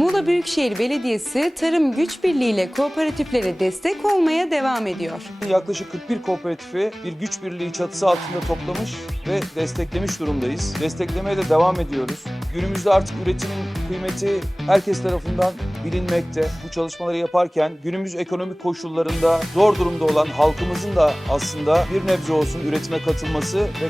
Muğla Büyükşehir Belediyesi Tarım Güç Birliği ile kooperatiflere destek olmaya devam ediyor. Yaklaşık 41 kooperatifi bir güç birliği çatısı altında toplamış ve desteklemiş durumdayız. Desteklemeye de devam ediyoruz. Günümüzde artık üretimin kıymeti herkes tarafından bilinmekte. Bu çalışmaları yaparken günümüz ekonomik koşullarında zor durumda olan halkımızın da aslında bir nebze olsun üretime katılması ve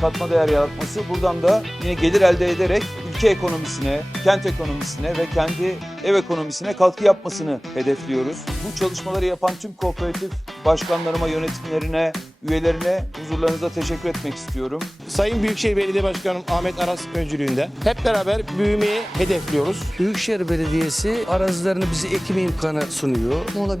katma değer yaratması buradan da yine gelir elde ederek ülke ekonomisine, kent ekonomisine ve kendi ev ekonomisine katkı yapmasını hedefliyoruz. Bu çalışmaları yapan tüm kooperatif başkanlarıma, yönetimlerine, üyelerine huzurlarınızda teşekkür etmek istiyorum. Sayın Büyükşehir Belediye Başkanım Ahmet Aras öncülüğünde hep beraber büyümeyi hedefliyoruz. Büyükşehir Belediyesi arazilerini bize ekim imkanı sunuyor. Muğla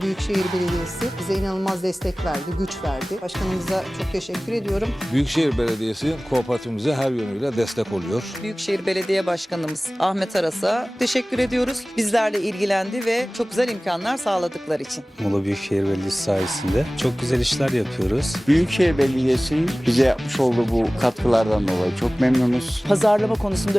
Büyükşehir Belediyesi bize inanılmaz destek verdi, güç verdi. Başkanımıza çok teşekkür ediyorum. Büyükşehir Belediyesi kooperatifimize her yönüyle destek oluyor. Büyükşehir Belediye Başkanımız Ahmet Aras'a teşekkür ediyoruz. Bizlerle ilgilendi ve çok güzel imkanlar sağladıkları için. Muğla Büyükşehir Belediyesi sayesinde çok güzel işler yapıyoruz. Büyükşehir Belediyesi'nin bize yapmış olduğu bu katkılardan dolayı çok memnunuz. Pazarlama konusunda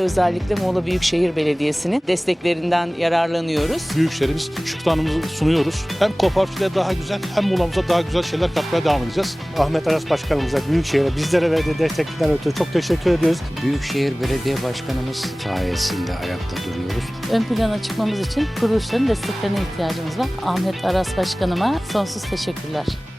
özellikle Muğla Büyükşehir Belediyesi'nin desteklerinden yararlanıyoruz. Büyükşehir'imiz şükranımızı sunuyoruz. Hem kooperatiflere daha güzel hem Muğla'mıza daha güzel şeyler katmaya devam edeceğiz. Ahmet Aras Başkanımıza, Büyükşehir'e bizlere verdiği destekten ötürü çok teşekkür ediyoruz. Büyükşehir Belediye Başkanımız sayesinde ayakta duruyoruz. Ön plana çıkmamız için kuruluşların desteklerine ihtiyacımız var. Ahmet Aras Başkanıma sonsuz teşekkürler. much.